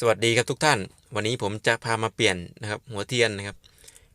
สวัสดีครับทุกท่าน วันนี้ผมจะพามาเปลี่ยนนะครับหัวเทียนนะครับ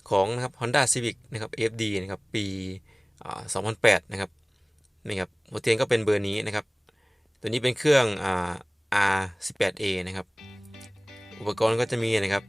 ของนะครับ Honda Civic นะครับ FD นะครับปีอ่า2008 นะครับนี่ครับหัวเทียนก็เป็นเบอร์นี้นะครับ ตัวนี้เป็นเครื่องอ่า R18A นะครับอุปกรณ์ก็จะมีนะครับ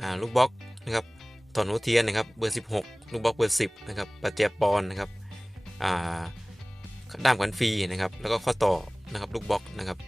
อ่าลูกบล็อกนะครับถอนหัวเทียนนะครับเบอร์ 16 ลูกบล็อกเบอร์ 10 นะครับปัจเจปอนนะครับอ่าด้ามขวัญฟรีนะครับแล้วก็ข้อต่อนะครับลูกบล็อกนะครับ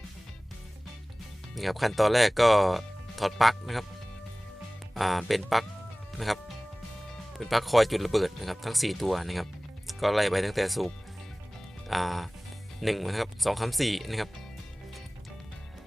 นี่ครับขั้นตอนแรกก็ถอดปลั๊กนะครับอ่าเป็นปลั๊กนะครับ เป็นปลั๊กคอยจุดระเบิดนะครับทั้ง 4 ตัวนะครับ ก็ไล่ไปตั้งแต่สูบอ่าหนึ่งนะครับสองคำสี่นะครับ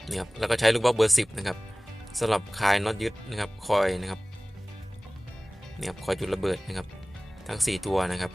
นี่ครับแล้วก็ใช้ลูกบอลเบอร์สิบนะครับสำหรับคลายน็อตยึดนะครับคอยนะครับนี่ครับคอยจุดระเบิดนะครับทั้ง 4 ตัวนะครับ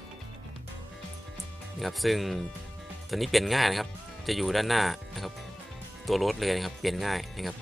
นี่ครับซึ่งตัวนี้เปลี่ยนง่ายนะครับ จะอยู่ด้านหน้านะครับ ตัวรถเลยนะครับ เปลี่ยนง่ายนะครับ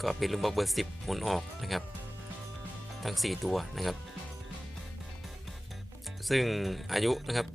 ก็เป็นลูกบอลเบอร์สิบหมุนออกนะครับ ทั้ง 4 ตัวนะครับ ซึ่งอายุนะครับ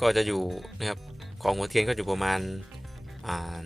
ก็จะอยู่นะครับของหัวเทียนก็อยู่ประมาณ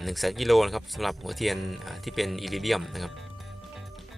หนึ่งแสนกิโลนะครับสำหรับหัวเทียนที่เป็นอิริเดียมนะครับ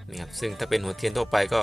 นี่ครับซึ่งถ้าเป็นหัวเทียนทั่วไปก็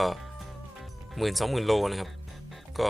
หมื่นสองหมื่นโลนะครับ ก็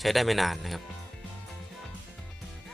ใช้ได้ไม่นานนะครับ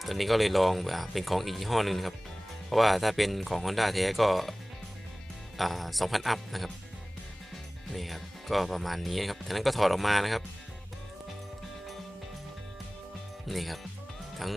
ตัวนี้ก็เลยลองเป็นของอีกยี่ห้อหนึ่งครับ เพราะว่าถ้าเป็นของ Honda แท้ก็สองพันอัพนะครับนี่ครับก็ประมาณนี้นะครับจากนั้นก็ถอดออกมานะครับนี่ครับทั้ง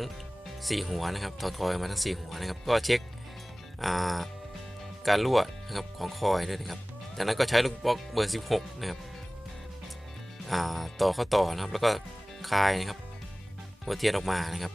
4 หัวนะครับถอดคอยมาทั้ง 4 หัวนะครับ ก็เช็คการรั่วนะครับของคอยด้วยนะครับจากนั้นก็ใช้ลูกบล็อกเบอร์ 16 นะครับต่อเข้าต่อนะครับแล้วก็คลายนะครับหัวเทียนออกมานะครับ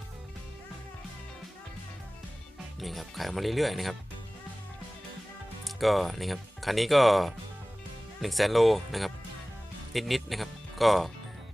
นี่ครับคลายออกมาเรื่อยๆนะครับ ก็นี่ครับคันนี้ก็1นึ่งแสนโลนะครับ นิดๆนะครับ ก็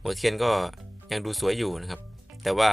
หัวเทียนก็ยังดูสวยอยู่นะครับ แต่ว่า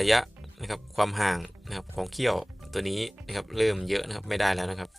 ระยะนะครับความห่างนะครับของเขี้ยวตัวนี้นะครับเริ่มเยอะนะครับไม่ได้แล้วนะครับ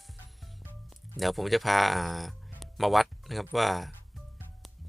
เดี๋ยวผมจะพามาวัดนะครับว่า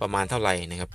ประมาณเท่าไหร่นะครับ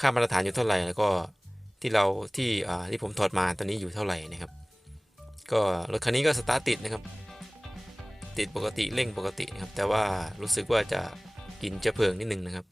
ค่ามาตรฐานอยู่เท่าไหร่แล้วก็ที่เราที่ที่ผมถอดมาตอนนี้อยู่เท่าไหร่นะครับ ก็รถคันนี้ก็สตาร์ทติดนะครับ ติดปกติเร่งปกตินะครับ แต่ว่ารู้สึกว่าจะกินเชื้อเพลิงนิดนึงนะครับ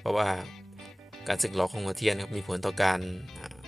เพราะว่าการสึกหรอของหัวเทียนครับมีผลต่อการ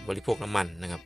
บริโภคน้ำมันนะครับ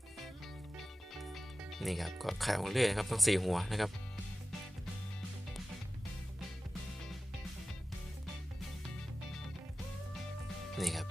นี่ครับก็ขายออกเรื่อยครับทั้ง 4 หัวนะครับนี่ครับ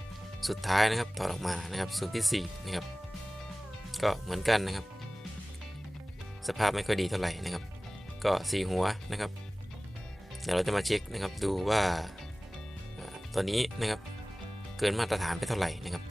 สุดท้ายนะครับถอดออกมานะครับสูตรที่4นะครับก็เหมือนกันนะครับ สภาพไม่ค่อยดีเท่าไหร่นะครับ ก็ 4 หัวนะครับ เดี๋ยวเราจะมาเช็คนะครับดูว่าตอนนี้นะครับเกินมาตรฐานไปเท่าไหร่นะครับ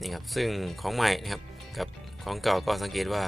นี่ครับซึ่งของใหม่นะครับกับของเก่าก็สังเกตว่า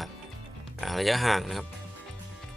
ระยะห่างนะครับ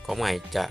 ของใหม่จะ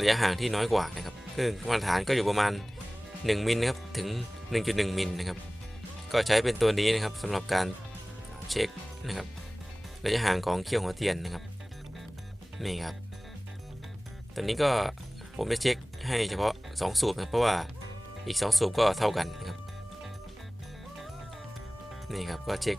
ระยะห่างที่น้อยกว่านะครับซึ่งมาตรฐานก็อยู่ประมาณ 1มิลนะครับถึง 1.1มิลนะครับ ก็ใช้เป็นตัวนี้นะครับสำหรับการเช็คนะครับ ระยะห่างของเขี้ยวหัวเทียนนะครับนี่ครับตัวนี้ก็ผมจะเช็คให้เฉพาะ 2 สูบนะเพราะว่าอีก 2 สูบก็เท่ากันนะครับนี่ครับก็เช็ค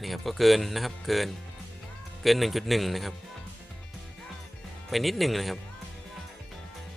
นี่ครับก็เกินนะครับเกินเกิน 1.1 นะครับ ไปนิดหนึ่งนะครับ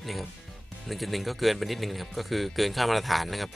นี่ครับ1.1 ก็เกินไปนิดหนึ่งนะครับก็คือเกินค่ามาตรฐานนะครับ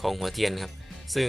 ของหัวเทียนนครับ ซึ่ง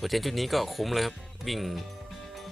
หัวเทนชุดนี้ก็คุ้มเลยครับวิ่ง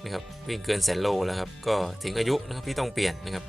นะครับวิ่งเกินแสนโลแล้วครับก็ถึงอายุนะครับที่ต้องเปลี่ยนนะครับ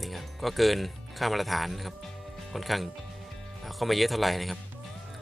นี่ครับก็เกินค่ามาตรฐานนะครับค่อนข้างเข้ามาเยอะเท่าไหร่นะครับ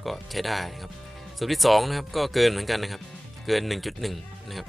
ก็ใช้ได้นะครับสูตรที่2นะครับก็เกินเหมือนกันนะครับ เกิน 1.1 นะครับ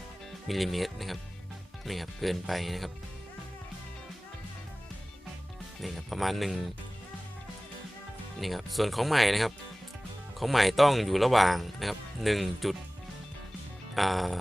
มิลลิเมตรนะครับนี่ครับเกินไปนะครับนี่ครับประมาณ1นี่ครับส่วนของใหม่นะครับ ของใหม่ต้องอยู่ระหว่างนะครับ1จุดอ่า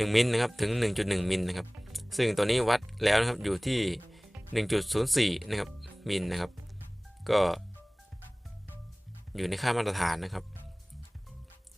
1มิลนะครับถึง 1.1 มิลนะครับ ซึ่งตัวนี้วัดแล้วนะครับอยู่ที่ 1.04 นะครับมิลนะครับ ก็อยู่ในค่ามาตรฐานนะครับ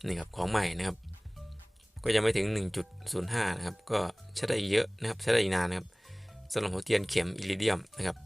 นี่ครับของใหม่นะครับ ก็ยังไม่ถึง 1.05 นะครับ ก็ใช้ได้อีกเยอะนะครับใช้ได้อีกนานนะครับสำหรับหัวเทียนเข็มอิริเดียมนะครับ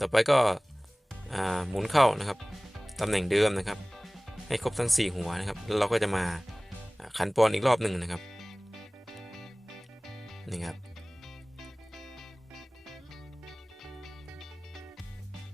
ต่อไปก็หมุนเข้านะครับตำแหน่งเดิมนะครับ ให้ครบทั้ง 4 หัวนะครับแล้วเราก็จะมาขันปอนอีกรอบหนึ่งนะครับนี่ครับ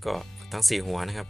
ก็ทั้งสี่หัวนะครับ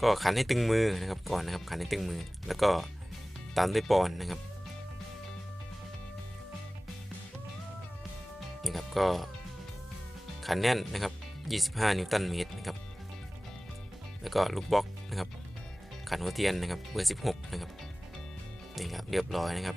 ก็ขันให้ตึงมือนะครับก่อนนะครับขันให้ตึงมือ แล้วก็ตามด้วยปอนนะครับนี่ครับก็ขันแน่นนะครับ 25 นิวตันเมตรนะครับ แล้วก็ลูกบล็อกนะครับ ขันหัวเทียนนะครับเบอร์ 16 นะครับนี่ครับเรียบร้อยนะครับ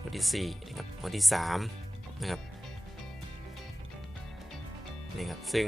หัวที่4นะครับหัวที่3นะครับนี่ครับซึ่ง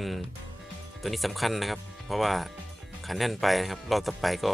ตัวนี้สำคัญนะครับ เพราะว่าขันแน่นไปนะครับ รอบต่อไปก็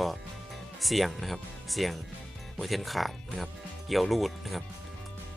เสี่ยงนะครับ เสี่ยงหัวเทียนขาดนะครับ เกี่ยวรูดนะครับ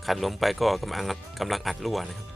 ขันล้มไปก็กำลังกำลังอัดรั่วนะครับ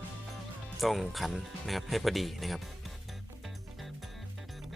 ต้องขันนะครับให้พอดีนะครับ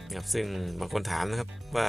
นะครับ ซึ่งบางคนถามนะครับว่า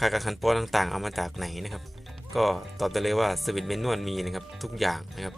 ค่าการขันโปรต่างๆ เอามาจากไหนนะครับ ก็ตอบได้เลยว่าสวิตเมนนวลมีนะครับทุกอย่างนะครับ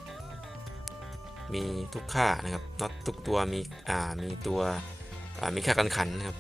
มีทุกค่านะครับน็อตทุกตัวมีอ่ามีตัวอ่ามีค่าการขันนะครับ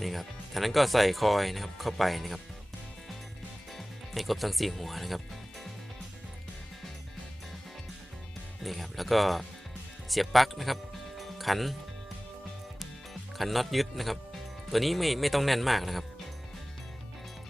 นี่ครับจากนั้นก็ใส่คอยนะครับเข้าไปนะครับให้ครบทั้งสี่หัวนะครับนี่ครับแล้วก็เสียบปลั๊กนะครับ ขันขันน็อตยึดนะครับ ตัวนี้ไม่ไม่ต้องแน่นมากนะครับ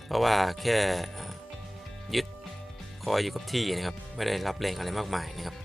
เพราะว่าแค่ยึดคอยอยู่กับที่นะครับ ไม่ได้รับแรงอะไรมากมายนะครับ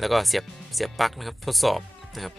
แล้วก็เสียบเสียบปลั๊กนะครับทดสอบนะครับ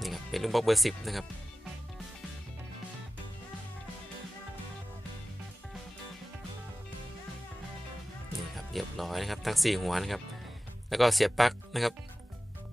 นี่ครับเป็นลูกบล็อกเบอร์สิบนะครับนี่ครับเรียบร้อยนะครับทั้ง 4 หัวนะครับ แล้วก็เสียบปลั๊กนะครับ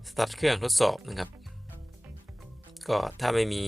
สตาร์ทเครื่องทดสอบนะครับ ก็ถ้าไม่มี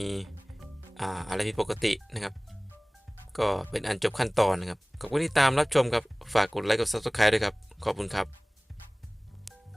ออะไรผิดปกตินะครับ ก็เป็นอันจบขั้นตอนนะครับ ขอบคุณที่ตามรับชมครับ ฝากกดไลค์กด subscribe ด้วยครับ ขอบคุณครับ